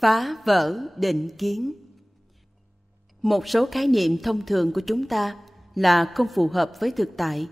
Phá vỡ định kiến Một số khái niệm thông thường của chúng ta là không phù hợp với thực tại.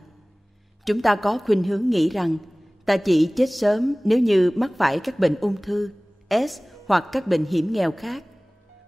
Chúng ta có khuynh hướng nghĩ rằng ta chỉ chết sớm nếu như mắc phải các bệnh ung thư, S hoặc các bệnh hiểm nghèo khác.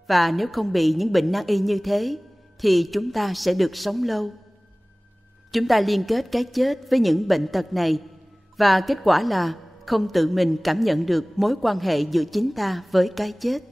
Và nếu không bị những bệnh nan y như thế, thì chúng ta sẽ được sống lâu. Chúng ta liên kết cái chết với những bệnh tật này và kết quả là không tự mình cảm nhận được mối quan hệ giữa chính ta với cái chết.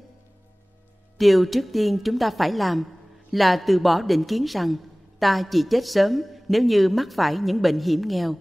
Điều trước tiên chúng ta phải làm là từ bỏ định kiến rằng ta chỉ chết sớm nếu như mắc phải những bệnh hiểm nghèo.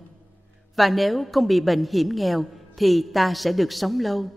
Và nếu không bị bệnh hiểm nghèo thì ta sẽ được sống lâu.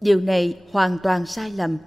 Điều này hoàn toàn sai lầm.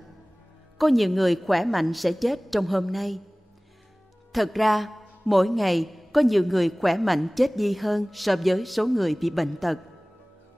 Có nhiều người khỏe mạnh sẽ chết trong hôm nay. Thật ra, mỗi ngày có nhiều người khỏe mạnh chết đi hơn so với số người bị bệnh tật.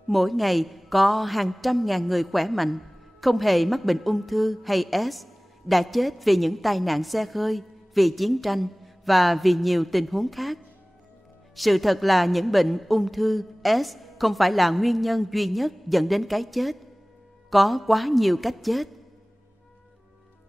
Mỗi ngày có hàng trăm ngàn người khỏe mạnh, không hề mắc bệnh ung thư hay S, đã chết vì những tai nạn xe hơi, vì chiến tranh và vì nhiều tình huống khác. Sự thật là những bệnh ung thư S không phải là nguyên nhân duy nhất dẫn đến cái chết. Có quá nhiều cách chết.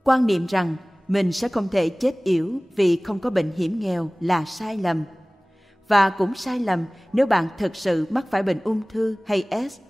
Quan niệm rằng mình sẽ không thể chết yểu vì không có bệnh hiểm nghèo là sai lầm. Và cũng sai lầm nếu bạn thực sự mắc phải bệnh ung thư hay S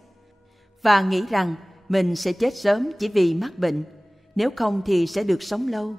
và nghĩ rằng mình sẽ chết sớm chỉ vì mắc bệnh, nếu không thì sẽ được sống lâu.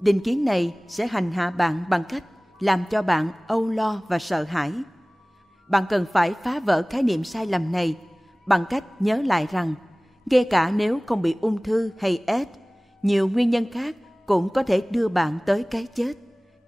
Định kiến này sẽ hành hạ bạn bằng cách làm cho bạn âu lo và sợ hãi. Bạn cần phải phá vỡ khái niệm sai lầm này bằng cách nhớ lại rằng ngay cả nếu không bị ung thư hay S, nhiều nguyên nhân khác cũng có thể đưa bạn tới cái chết.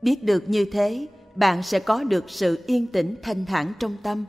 Biết được như thế, bạn sẽ có được sự yên tĩnh thanh thản trong tâm.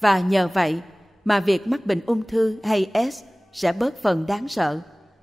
Và nhờ vậy mà việc mắc bệnh ung thư hay S sẽ bớt phần đáng sợ,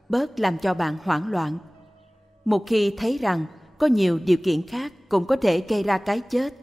bớt làm cho bạn hoảng loạn. Một khi thấy rằng có nhiều điều kiện khác cũng có thể gây ra cái chết,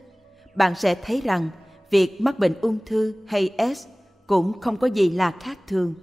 bạn sẽ thấy rằng việc mắc bệnh ung thư hay S cũng không có gì là khác thường.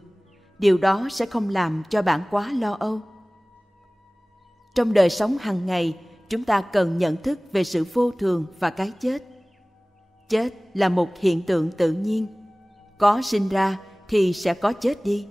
Điều đó sẽ không làm cho bạn quá lo âu trong đời sống hàng ngày chúng ta cần nhận thức về sự vô thường và cái chết. Chết là một hiện tượng tự nhiên. Có sinh ra thì sẽ có chết đi.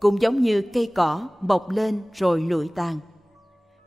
Cũng giống như cây cỏ mọc lên rồi lụi tàn.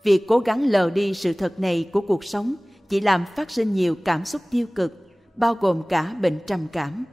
Việc cố gắng lờ đi sự thật này của cuộc sống chỉ làm phát sinh nhiều cảm xúc tiêu cực, bao gồm cả bệnh trầm cảm.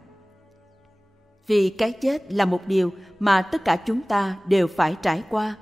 Vì cái chết là một điều mà tất cả chúng ta đều phải trải qua,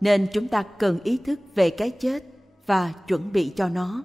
nên chúng ta cần ý thức về cái chết và chuẩn bị cho nó.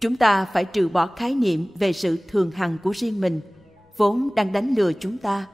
Chúng ta phải trừ bỏ khái niệm về sự thường hằng của riêng mình, vốn đang đánh lừa chúng ta.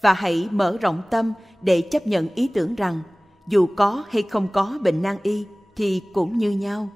Và hãy mở rộng tâm để chấp nhận ý tưởng rằng, dù có hay không có bệnh nan y thì cũng như nhau,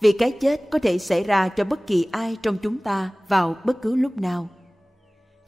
vì cái chết có thể xảy ra cho bất kỳ ai trong chúng ta vào bất cứ lúc nào.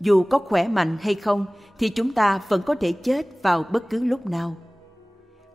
Dù có khỏe mạnh hay không thì chúng ta vẫn có thể chết vào bất cứ lúc nào.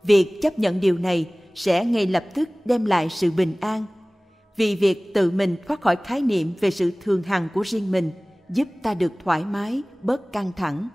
Việc chấp nhận điều này sẽ ngay lập tức đem lại sự bình an. Vì việc tự mình thoát khỏi khái niệm về sự thường hằng của riêng mình giúp ta được thoải mái, bớt căng thẳng.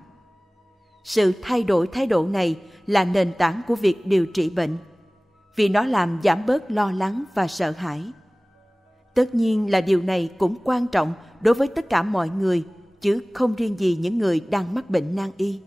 Sự thay đổi thái độ này là nền tảng của việc điều trị bệnh, vì nó làm giảm bớt lo lắng và sợ hãi. Tất nhiên là điều này cũng quan trọng đối với tất cả mọi người, chứ không riêng gì những người đang mắc bệnh nan y.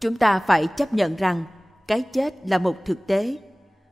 Chúng ta phải chấp nhận rằng cái chết là một thực tế,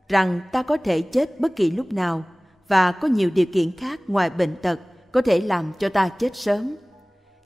rằng ta có thể chết bất kỳ lúc nào và có nhiều điều kiện khác ngoài bệnh tật có thể làm cho ta chết sớm.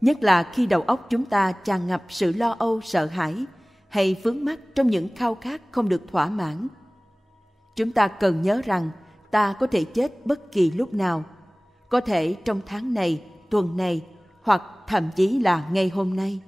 Nhất là khi đầu óc chúng ta tràn ngập sự lo âu sợ hãi hay vướng mắc trong những khao khát không được thỏa mãn. Chúng ta cần nhớ rằng ta có thể chết bất kỳ lúc nào, có thể trong tháng này tuần này hoặc thậm chí là ngay hôm nay.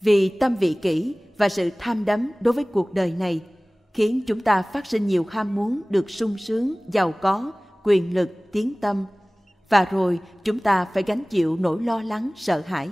Vì tâm vị kỷ và sự tham đắm đối với cuộc đời này khiến chúng ta phát sinh nhiều ham muốn được sung sướng, giàu có, quyền lực, tiếng tâm và rồi chúng ta phải gánh chịu nỗi lo lắng, sợ hãi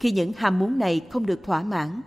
khi những ham muốn này không được thỏa mãn.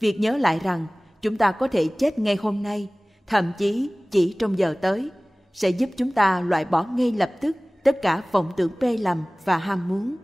Việc nhớ lại rằng chúng ta có thể chết ngay hôm nay, thậm chí chỉ trong giờ tới, sẽ giúp chúng ta loại bỏ ngay lập tức tất cả vọng tưởng mê lầm và ham muốn.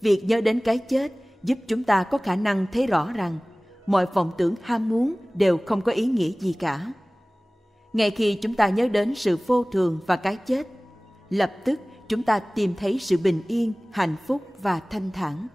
Việc nhớ đến cái chết giúp chúng ta có khả năng thấy rõ rằng mọi vọng tưởng ham muốn đều không có ý nghĩa gì cả. Ngay khi chúng ta nhớ đến sự vô thường và cái chết, lập tức chúng ta tìm thấy sự bình yên, hạnh phúc và thanh thản.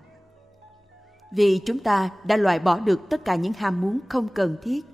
Vì chúng ta đã loại bỏ được tất cả những ham muốn không cần thiết,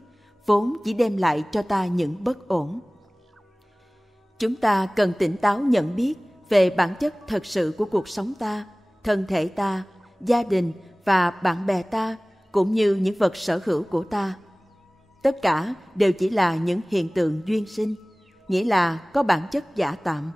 vốn chỉ đem lại cho ta những bất ổn. Chúng ta cần tỉnh táo nhận biết về bản chất thật sự của cuộc sống ta, thân thể ta, gia đình và bạn bè ta cũng như những vật sở hữu của ta. Tất cả đều chỉ là những hiện tượng duyên sinh, nghĩa là có bản chất giả tạm.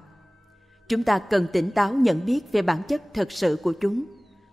Chúng ta cần tỉnh táo nhận biết về bản chất thật sự của chúng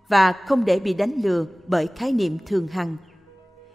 và không để bị đánh lừa bởi khái niệm thường hằng.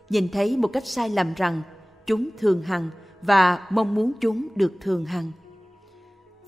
Nhìn thấy một cách sai lầm rằng chúng thường hằng và mong muốn chúng được thường hằng.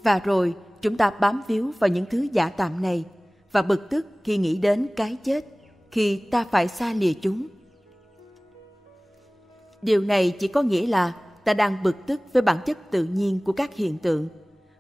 Và rồi chúng ta bám víu vào những thứ giả tạm này và bực tức khi nghĩ đến cái chết, khi ta phải xa lìa chúng. Điều này chỉ có nghĩa là ta đang bực tức với bản chất tự nhiên của các hiện tượng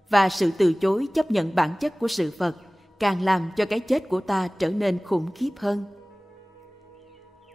và sự từ chối chấp nhận bản chất của sự vật càng làm cho cái chết của ta trở nên khủng khiếp hơn.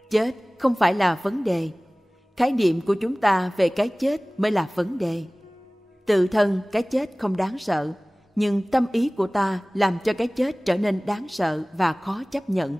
Chết không phải là vấn đề, khái niệm của chúng ta về cái chết mới là vấn đề. Tự thân cái chết không đáng sợ, nhưng tâm ý của ta làm cho cái chết trở nên đáng sợ và khó chấp nhận.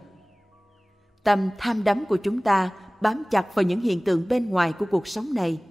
Tâm tham đắm của chúng ta bám chặt vào những hiện tượng bên ngoài của cuộc sống này,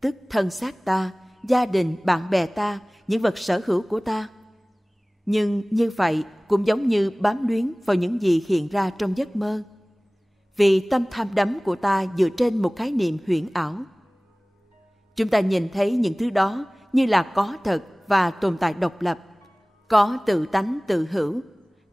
tức thân xác ta, gia đình, bạn bè ta, những vật sở hữu của ta. Nhưng như vậy cũng giống như bám luyến vào những gì hiện ra trong giấc mơ. Vì tâm tham đắm của ta dựa trên một khái niệm huyễn ảo. Chúng ta nhìn thấy những thứ đó như là có thật và tồn tại độc lập, có tự tánh tự hữu,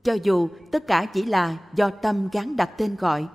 cho dù tất cả chỉ là do tâm gắn đặt tên gọi.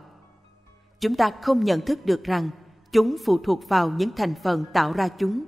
Chúng ta không nhận thức được rằng chúng phụ thuộc vào những thành phần tạo ra chúng,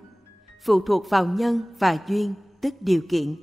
phụ thuộc vào nhân và duyên, tức điều kiện,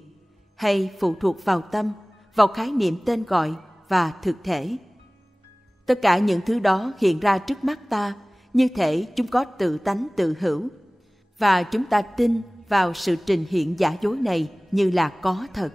hay phụ thuộc vào tâm, vào khái niệm tên gọi và thực thể. Tất cả những thứ đó hiện ra trước mắt ta như thể chúng có tự tánh tự hữu và chúng ta tin vào sự trình hiện giả dối này như là có thật.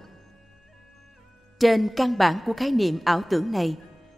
Trên căn bản của khái niệm ảo tưởng này,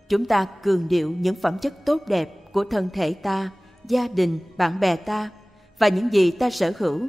chúng ta cường điệu những phẩm chất tốt đẹp của thân thể ta, gia đình, bạn bè ta và những gì ta sở hữu,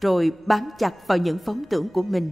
rồi bám chặt vào những phóng tưởng của mình.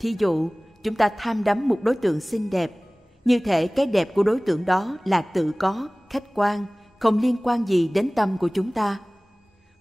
Thí dụ, chúng ta tham đắm một đối tượng xinh đẹp, như thể cái đẹp của đối tượng đó là tự có, khách quan, không liên quan gì đến tâm của chúng ta.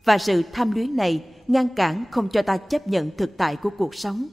Và sự tham luyến này ngăn cản không cho ta chấp nhận thực tại của cuộc sống,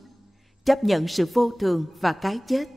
chấp nhận sự vô thường và cái chết.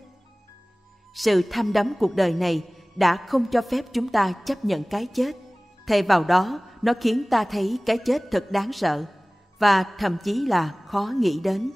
Sự tham đắm cuộc đời này đã không cho phép chúng ta chấp nhận cái chết. Thay vào đó, nó khiến ta thấy cái chết thật đáng sợ và thậm chí là khó nghĩ đến.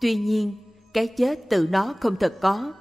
Tuy nhiên, cái chết tự nó không thật có,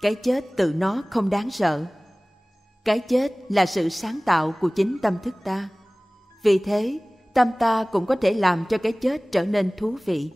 cái chết tự nó không đáng sợ. Cái chết là sự sáng tạo của chính tâm thức ta. Vì thế, tâm ta cũng có thể làm cho cái chết trở nên thú vị.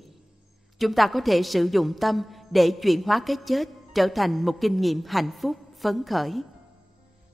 Chúng ta có thể sử dụng tâm để chuyển hóa cái chết trở thành một kinh nghiệm hạnh phúc, phấn khởi.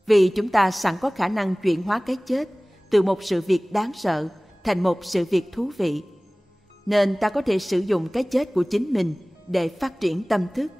Vì chúng ta sẵn có khả năng chuyển hóa cái chết từ một sự việc đáng sợ thành một sự việc thú vị. Nên ta có thể sử dụng cái chết của chính mình để phát triển tâm thức,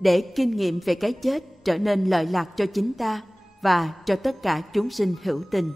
để kinh nghiệm về cái chết trở nên lợi lạc cho chính ta và cho tất cả chúng sinh hữu tình.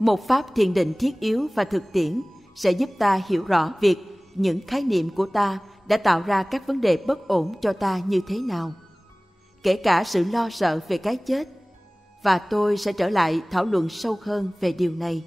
Một pháp thiền định thiết yếu và thực tiễn sẽ giúp ta hiểu rõ việc những khái niệm của ta đã tạo ra các vấn đề bất ổn cho ta như thế nào. Kể cả sự lo sợ về cái chết. Và tôi sẽ trở lại thảo luận sâu hơn về điều này.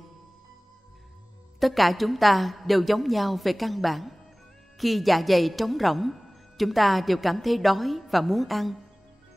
Tất cả chúng ta đều giống nhau về căn bản. Khi dạ dày trống rỗng, chúng ta đều cảm thấy đói và muốn ăn.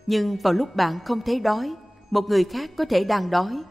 Nhưng vào lúc bạn không thấy đói, một người khác có thể đang đói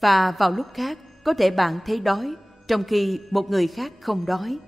và vào lúc khác, có thể bạn thấy đói, trong khi một người khác không đói.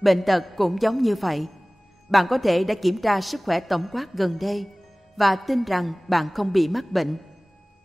Bệnh tật cũng giống như vậy. Bạn có thể đã kiểm tra sức khỏe tổng quát gần đây và tin rằng bạn không bị mắc bệnh.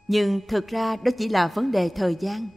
Nhưng thực ra đó chỉ là vấn đề thời gian.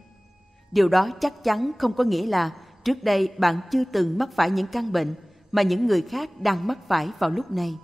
Điều đó chắc chắn không có nghĩa là trước đây bạn chưa từng mắc phải những căn bệnh mà những người khác đang mắc phải vào lúc này.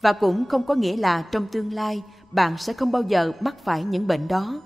Và cũng không có nghĩa là trong tương lai bạn sẽ không bao giờ mắc phải những bệnh đó.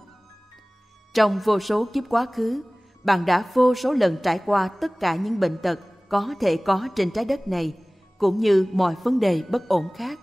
Trong vô số kiếp quá khứ, bạn đã vô số lần trải qua tất cả những bệnh tật có thể có trên trái đất này, cũng như mọi vấn đề bất ổn khác.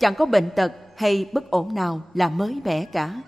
Chẳng có bệnh tật hay bất ổn nào là mới mẻ cả.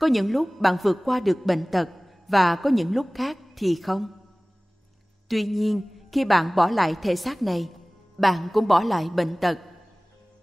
Có những lúc bạn vượt qua được bệnh tật và có những lúc khác thì không. Tuy nhiên, khi bạn bỏ lại thể xác này, bạn cũng bỏ lại bệnh tật.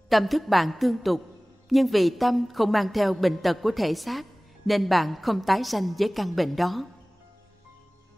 Tâm thức bạn tương tục, nhưng vì tâm không mang theo bệnh tật của thể xác, nên bạn không tái sanh với căn bệnh đó.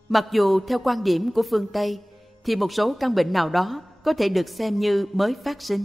Mặc dù theo quan điểm của phương Tây, thì một số căn bệnh nào đó có thể được xem như mới phát sinh,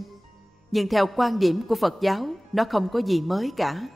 nhưng theo quan điểm của Phật giáo, nó không có gì mới cả.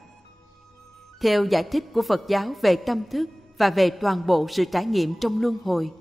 Theo giải thích của Phật giáo về tâm thức và về toàn bộ sự trải nghiệm trong luân hồi,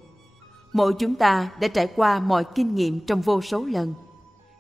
mỗi chúng ta đã trải qua mọi kinh nghiệm trong vô số lần.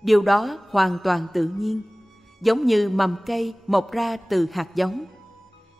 Điều đó hoàn toàn tự nhiên, giống như mầm cây mọc ra từ hạt giống.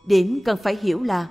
Điểm cần phải hiểu là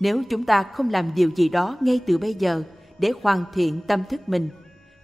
nếu chúng ta không làm điều gì đó ngay từ bây giờ để hoàn thiện tâm thức mình,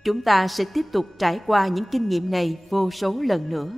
chúng ta sẽ tiếp tục trải qua những kinh nghiệm này vô số lần nữa.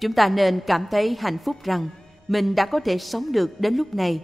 Chúng ta nên cảm thấy hạnh phúc rằng mình đã có thể sống được đến lúc này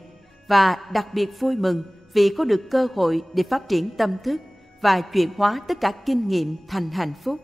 và đặc biệt vui mừng vì có được cơ hội để phát triển tâm thức và chuyển hóa tất cả kinh nghiệm thành hạnh phúc.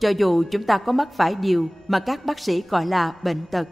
Cho dù chúng ta có mắc phải điều mà các bác sĩ gọi là bệnh tật,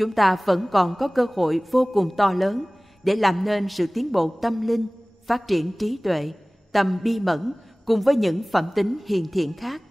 chúng ta vẫn còn có cơ hội vô cùng to lớn để làm nên sự tiến bộ tâm linh, phát triển trí tuệ, tâm bi mẫn cùng với những phẩm tính hiền thiện khác.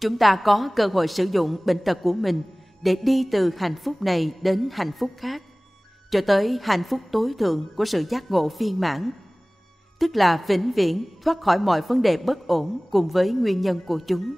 Chúng ta có cơ hội sử dụng bệnh tật của mình để đi từ hạnh phúc này đến hạnh phúc khác, cho tới hạnh phúc tối thượng của sự giác ngộ viên mãn, tức là vĩnh viễn thoát khỏi mọi vấn đề bất ổn cùng với nguyên nhân của chúng.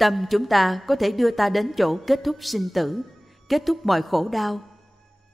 Tâm chúng ta có thể đưa ta đến chỗ kết thúc sinh tử, kết thúc mọi khổ đau.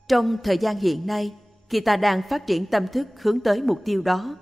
Trong thời gian hiện nay, khi ta đang phát triển tâm thức hướng tới mục tiêu đó,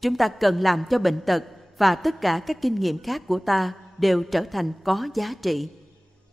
chúng ta cần làm cho bệnh tật và tất cả các kinh nghiệm khác của ta đều trở thành có giá trị.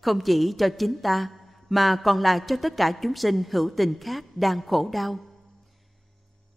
Không chỉ cho chính ta, mà còn là cho tất cả chúng sinh hữu tình khác đang khổ đau.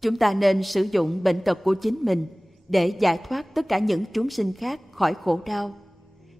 Chúng ta nên sử dụng bệnh tật của chính mình để giải thoát tất cả những chúng sinh khác khỏi khổ đau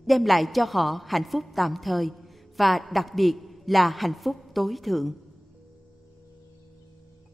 đem lại cho họ hạnh phúc tạm thời và đặc biệt là hạnh phúc tối thượng.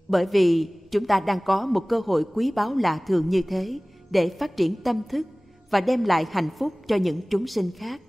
Bởi vì chúng ta đang có một cơ hội quý báu lạ thường như thế để phát triển tâm thức và đem lại hạnh phúc cho những chúng sinh khác.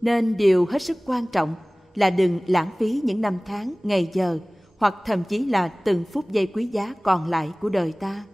Nên điều hết sức quan trọng là đừng lãng phí những năm tháng, ngày giờ hoặc thậm chí là từng phút giây quý giá còn lại của đời ta.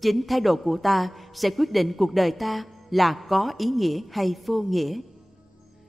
Chính thái độ của ta sẽ quyết định cuộc đời ta là có ý nghĩa hay vô nghĩa.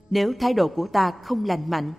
Nếu thái độ của ta không lành mạnh,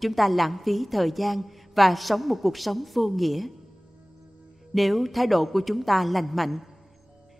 chúng ta lãng phí thời gian và sống một cuộc sống vô nghĩa. Nếu thái độ của chúng ta lành mạnh,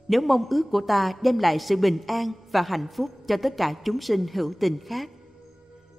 nếu mong ước của ta đem lại sự bình an và hạnh phúc cho tất cả chúng sinh hữu tình khác,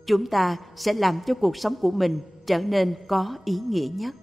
chúng ta sẽ làm cho cuộc sống của mình trở nên có ý nghĩa nhất.